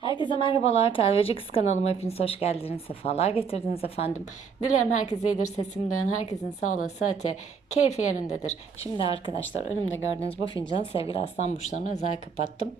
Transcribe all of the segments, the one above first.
Herkese merhabalar. Telveci Kız kanalıma hepiniz hoş geldiniz. Sefalar getirdiniz efendim. Dilerim herkes iyidir. Sesim duyan herkesin sağlığı, sıhhati, keyfi yerindedir. Şimdi arkadaşlar önümde gördüğünüz bu fincanı sevgili aslan burçlarına özel kapattım.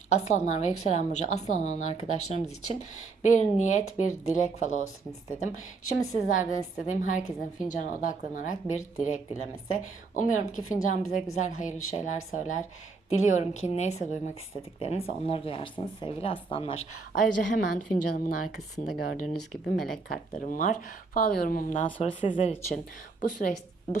Aslanlar ve yükselen burcu aslan olan arkadaşlarımız için bir niyet, bir dilek falı olsun istedim. Şimdi sizlerden istediğim herkesin fincana odaklanarak bir dilek dilemesi. Umuyorum ki fincan bize güzel, hayırlı şeyler söyler. Diliyorum ki neyse duymak istedikleriniz onları duyarsınız sevgili aslanlar. Ayrıca hemen fincanımın arkasında gördüğünüz gibi melek kartlarım var. Fal yorumumdan sonra sizler için bu süreç bu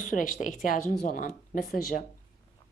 süreçte ihtiyacınız olan mesajı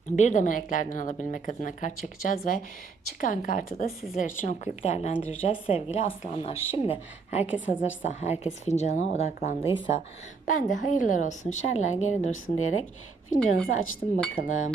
bir de meleklerden alabilmek adına kart çekeceğiz ve çıkan kartı da sizler için okuyup değerlendireceğiz sevgili aslanlar. Şimdi herkes hazırsa, herkes fincana odaklandıysa ben de hayırlar olsun, şerler geri dursun diyerek fincanınızı açtım bakalım.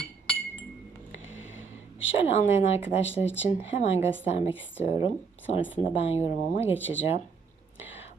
Şöyle anlayan arkadaşlar için hemen göstermek istiyorum. Sonrasında ben yorumuma geçeceğim.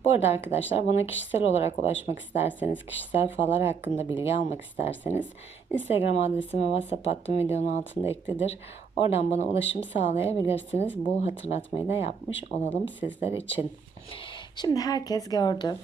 Bu arada arkadaşlar bana kişisel olarak ulaşmak isterseniz, kişisel fallar hakkında bilgi almak isterseniz Instagram adresime WhatsApp hattım videonun altında eklidir. Oradan bana ulaşım sağlayabilirsiniz. Bu hatırlatmayı da yapmış olalım sizler için. Şimdi herkes gördü.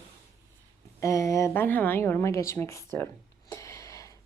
Ee, ben hemen yoruma geçmek istiyorum.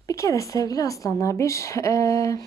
Bir kere sevgili aslanlar bir e,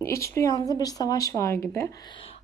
iç dünyanızda bir savaş var gibi.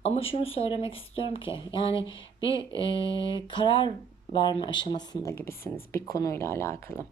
Ama şunu söylemek istiyorum ki yani bir e, karar verme aşamasında gibisiniz bir konuyla alakalı.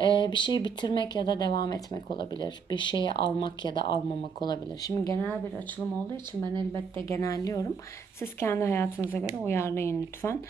E, bir şeyi bitirmek ya da devam etmek olabilir. Bir şeyi almak ya da almamak olabilir. Şimdi genel bir açılım olduğu için ben elbette genelliyorum. Siz kendi hayatınıza göre uyarlayın lütfen.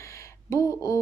Bu e,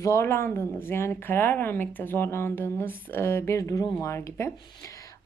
zorlandığınız yani karar vermekte zorlandığınız e, bir durum var gibi.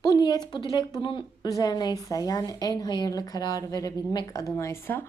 Bu niyet, bu dilek bunun üzerine ise yani en hayırlı kararı verebilmek adına ise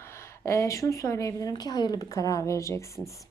şunu söyleyebilirim ki hayırlı bir karar vereceksiniz.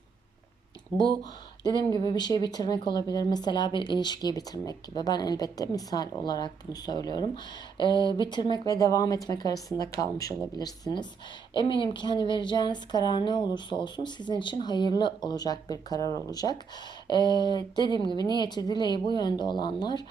Bu dediğim gibi bir şey bitirmek olabilir. Mesela bir ilişkiyi bitirmek gibi. Ben elbette misal olarak bunu söylüyorum. Ee, bitirmek ve devam etmek arasında kalmış olabilirsiniz. Eminim ki hani vereceğiniz karar ne olursa olsun sizin için hayırlı olacak bir karar olacak. Ee, dediğim gibi niyeti dileği bu yönde olanlar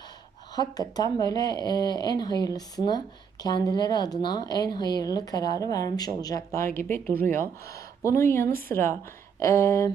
hakikaten böyle e, en hayırlısını kendileri adına en hayırlı kararı vermiş olacaklar gibi duruyor. Bunun yanı sıra e,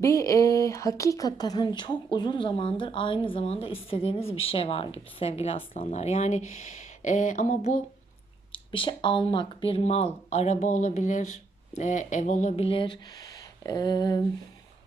bir e, hakikaten hani çok uzun zamandır aynı zamanda istediğiniz bir şey var gibi sevgili aslanlar. Yani e, ama bu bir şey almak, bir mal, araba olabilir, e, ev olabilir, e,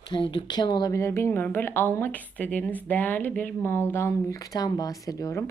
hani dükkan olabilir bilmiyorum. Böyle almak istediğiniz değerli bir maldan, mülkten bahsediyorum.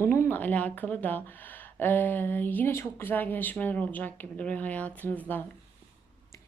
Bununla alakalı da e, yine çok güzel gelişmeler olacak gibi duruyor hayatınızda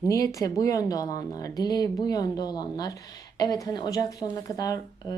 niyeti bu yönde olanlar, dileği bu yönde olanlar evet hani Ocak sonuna kadar e,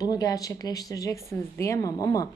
bunu gerçekleştireceksiniz diyemem ama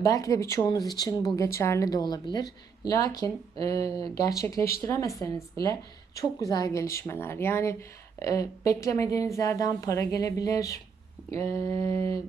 belki de birçoğunuz için bu geçerli de olabilir. Lakin e, gerçekleştiremeseniz bile çok güzel gelişmeler. Yani e, beklemediğiniz yerden para gelebilir. E,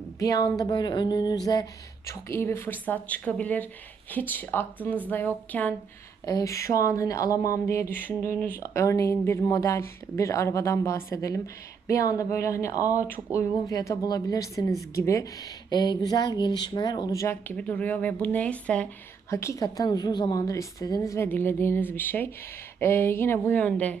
bir anda böyle önünüze çok iyi bir fırsat çıkabilir. Hiç aklınızda yokken e, şu an hani alamam diye düşündüğünüz örneğin bir model bir arabadan bahsedelim. Bir anda böyle hani aa çok uygun fiyata bulabilirsiniz gibi e, güzel gelişmeler olacak gibi duruyor ve bu neyse hakikaten uzun zamandır istediğiniz ve dilediğiniz bir şey. E, yine bu yönde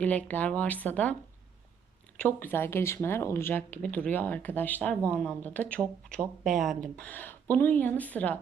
dilekler varsa da çok güzel gelişmeler olacak gibi duruyor arkadaşlar. Bu anlamda da çok çok beğendim. Bunun yanı sıra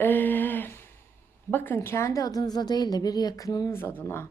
eee Bakın kendi adınıza değil de bir yakınınız adına.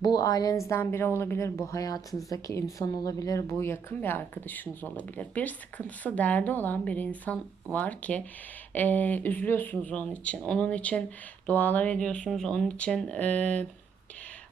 Bu ailenizden biri olabilir, bu hayatınızdaki insan olabilir, bu yakın bir arkadaşınız olabilir. Bir sıkıntısı, derdi olan bir insan var ki e, üzülüyorsunuz onun için. Onun için dualar ediyorsunuz, onun için e,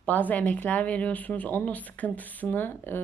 bazı emekler veriyorsunuz. Onun o sıkıntısını e,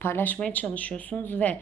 paylaşmaya çalışıyorsunuz ve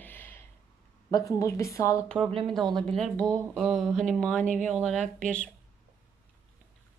Bakın bu bir sağlık problemi de olabilir. Bu e, hani manevi olarak bir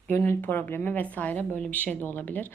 gönül problemi vesaire böyle bir şey de olabilir.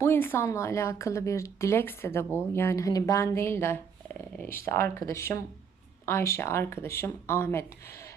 Bu insanla alakalı bir dilekse de bu. Yani hani ben değil de e, işte arkadaşım Ayşe, arkadaşım Ahmet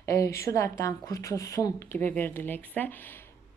e, şu dertten kurtulsun gibi bir dilekse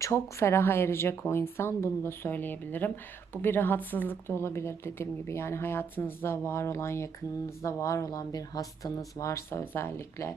çok feraha erecek o insan. Bunu da söyleyebilirim. Bu bir rahatsızlık da olabilir dediğim gibi. Yani hayatınızda var olan, yakınınızda var olan bir hastanız varsa özellikle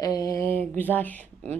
e, güzel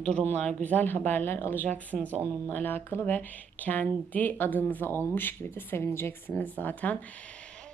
durumlar, güzel haberler alacaksınız onunla alakalı ve kendi adınıza olmuş gibi de sevineceksiniz zaten.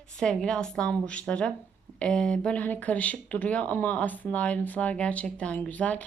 Sevgili aslan burçları e, böyle hani karışık duruyor ama aslında ayrıntılar gerçekten güzel.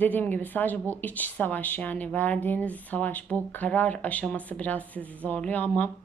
Dediğim gibi sadece bu iç savaş yani verdiğiniz savaş bu karar aşaması biraz sizi zorluyor ama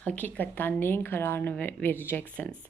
hakikaten neyin kararını vereceksiniz.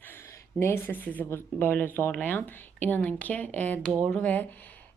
Neyse sizi böyle zorlayan inanın ki e, doğru ve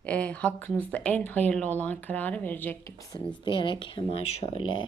e, hakkınızda en hayırlı olan kararı verecek gibisiniz diyerek hemen şöyle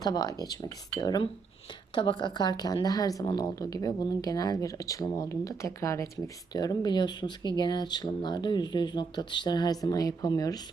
tabağa geçmek istiyorum. Tabak akarken de her zaman olduğu gibi bunun genel bir açılım olduğunu da tekrar etmek istiyorum. Biliyorsunuz ki genel açılımlarda %100 nokta atışları her zaman yapamıyoruz.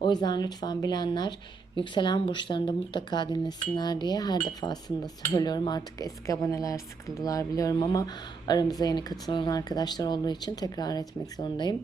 O yüzden lütfen bilenler yükselen burçlarında mutlaka dinlesinler diye her defasında söylüyorum. Artık eski aboneler sıkıldılar biliyorum ama aramıza yeni katılan arkadaşlar olduğu için tekrar etmek zorundayım.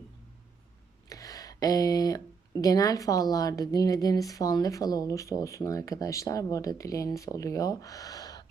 Ee, genel fallarda dinlediğiniz fal ne falı olursa olsun arkadaşlar bu arada dileğiniz oluyor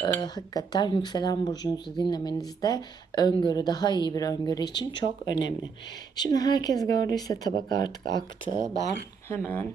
e, hakikaten yükselen burcunuzu dinlemenizde öngörü daha iyi bir öngörü için çok önemli. Şimdi herkes gördüyse tabak artık aktı. Ben hemen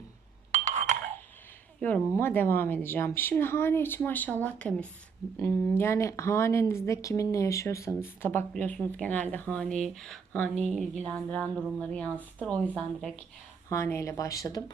yorumuma devam edeceğim. Şimdi hane içi maşallah temiz. Hmm, yani hanenizde kiminle yaşıyorsanız tabak biliyorsunuz genelde haneyi, haneyi ilgilendiren durumları yansıtır. O yüzden direkt haneyle başladım.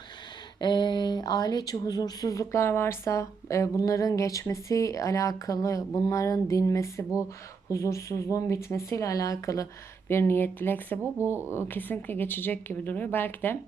E, aile içi huzursuzluklar varsa e, bunların geçmesi alakalı, bunların dinmesi, bu huzursuzluğun bitmesiyle alakalı bir niyet dilekse bu, bu kesinlikle geçecek gibi duruyor. Belki de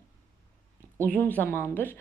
uzun zamandır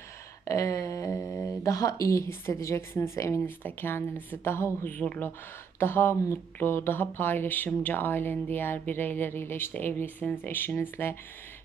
e, daha iyi hissedeceksiniz evinizde kendinizi. Daha huzurlu, daha mutlu, daha paylaşımcı ailenin diğer bireyleriyle işte evliyseniz eşinizle,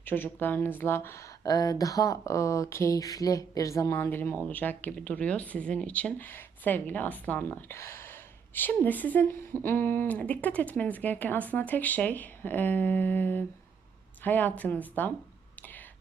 çocuklarınızla daha e, keyifli bir zaman dilimi olacak gibi duruyor sizin için sevgili aslanlar. Şimdi sizin dikkat etmeniz gereken aslında tek şey e, hayatınızda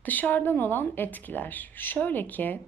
dışarıdan olan etkiler. Şöyle ki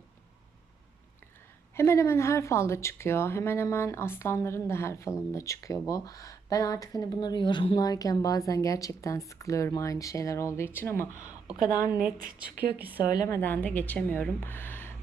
hemen hemen her falda çıkıyor. Hemen hemen aslanların da her falında çıkıyor bu. Ben artık hani bunları yorumlarken bazen gerçekten sıkılıyorum aynı şeyler olduğu için ama o kadar net çıkıyor ki söylemeden de geçemiyorum.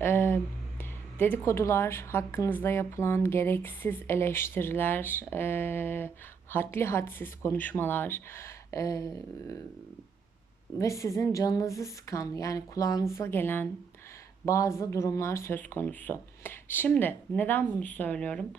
Ee, dedikodular, hakkınızda yapılan gereksiz eleştiriler, e, hadli hadsiz konuşmalar e, ve sizin canınızı sıkan yani kulağınıza gelen bazı durumlar söz konusu. Şimdi neden bunu söylüyorum?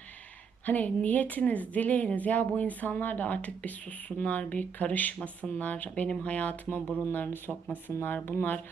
Hani niyetiniz, dileğiniz ya bu insanlar da artık bir sussunlar, bir karışmasınlar, benim hayatıma burunlarını sokmasınlar. Bunlar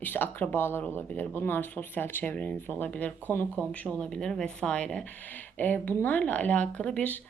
işte akrabalar olabilir, bunlar sosyal çevreniz olabilir, konu komşu olabilir vesaire. E, bunlarla alakalı bir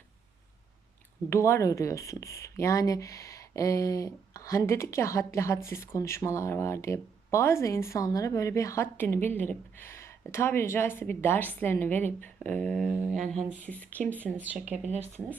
duvar örüyorsunuz. Yani e, hani dedik ya hadli hadsiz konuşmalar var diye. Bazı insanlara böyle bir haddini bildirip tabiri caizse bir derslerini verip e, yani hani siz kimsiniz çekebilirsiniz.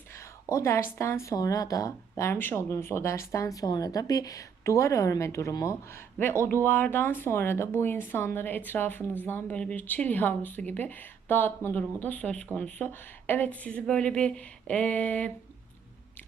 O dersten sonra da vermiş olduğunuz o dersten sonra da bir duvar örme durumu ve o duvardan sonra da bu insanları etrafınızdan böyle bir çil yavrusu gibi dağıtma durumu da söz konusu. Evet sizi böyle bir e,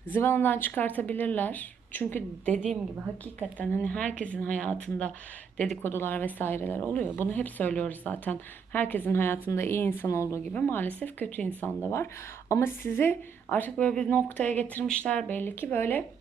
zıvanadan çıkartabilirler. Çünkü dediğim gibi hakikaten hani herkesin hayatında dedikodular vesaireler oluyor. Bunu hep söylüyoruz zaten. Herkesin hayatında iyi insan olduğu gibi maalesef kötü insan da var. Ama sizi artık böyle bir noktaya getirmişler belli ki böyle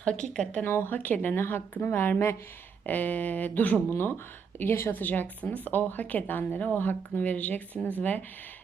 hakikaten o hak edene hakkını verme e, durumunu yaşatacaksınız. O hak edenlere o hakkını vereceksiniz ve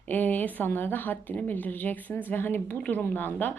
e, insanlara da haddini bildireceksiniz ve hani bu durumdan da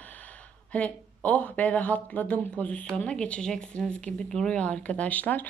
hani oh be rahatladım pozisyonuna geçeceksiniz gibi duruyor arkadaşlar.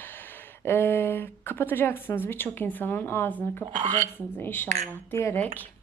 Ee, kapatacaksınız birçok insanın ağzını kapatacaksınız inşallah diyerek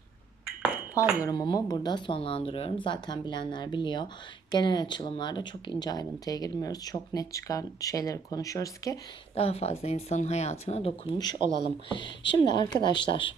fal yorumumu burada sonlandırıyorum. Zaten bilenler biliyor. Genel açılımlarda çok ince ayrıntıya girmiyoruz. Çok net çıkan şeyleri konuşuyoruz ki daha fazla insanın hayatına dokunmuş olalım. Şimdi arkadaşlar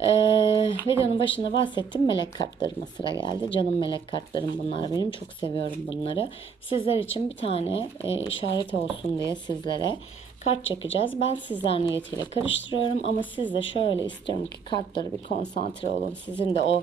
ee, videonun başında bahsettim melek kartlarıma sıra geldi. Canım melek kartlarım bunlar benim. Çok seviyorum bunları. Sizler için bir tane e, işaret olsun diye sizlere kart çekeceğiz. Ben sizler niyetiyle karıştırıyorum ama siz de şöyle istiyorum ki kartlara bir konsantre olun. Sizin de o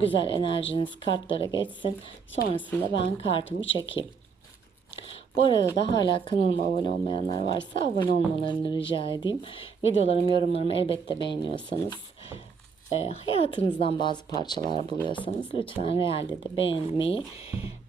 güzel enerjiniz kartlara geçsin. Sonrasında ben kartımı çekeyim. Bu arada da hala kanalıma abone olmayanlar varsa abone olmalarını rica edeyim. Videolarım, yorumlarımı elbette beğeniyorsanız, e, hayatınızdan bazı parçalar buluyorsanız lütfen realde de beğenmeyi,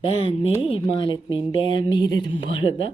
beğenmeyi ihmal etmeyin. Beğenmeyi dedim bu arada.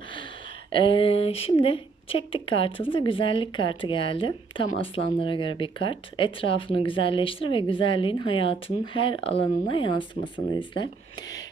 E, şimdi çektik kartınızı. Güzellik kartı geldi. Tam aslanlara göre bir kart. Etrafını güzelleştir ve güzelliğin hayatının her alanına yansımasını izle.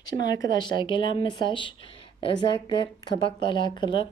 Şimdi arkadaşlar gelen mesaj özellikle tabakla alakalı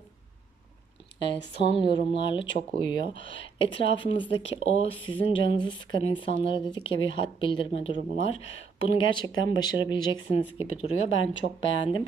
son yorumlarla çok uyuyor. Etrafınızdaki o sizin canınızı sıkan insanlara dedik ya bir hat bildirme durumu var. Bunu gerçekten başarabileceksiniz gibi duruyor. Ben çok beğendim.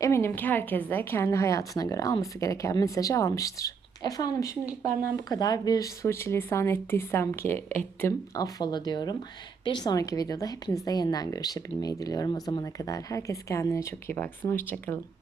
Eminim ki herkes de kendi hayatına göre alması gereken mesajı almıştır. Efendim şimdilik benden bu kadar. Bir suçilisan ettiysem ki ettim. Affola diyorum. Bir sonraki videoda hepinizle yeniden görüşebilmeyi diliyorum. O zamana kadar herkes kendine çok iyi baksın. Hoşçakalın.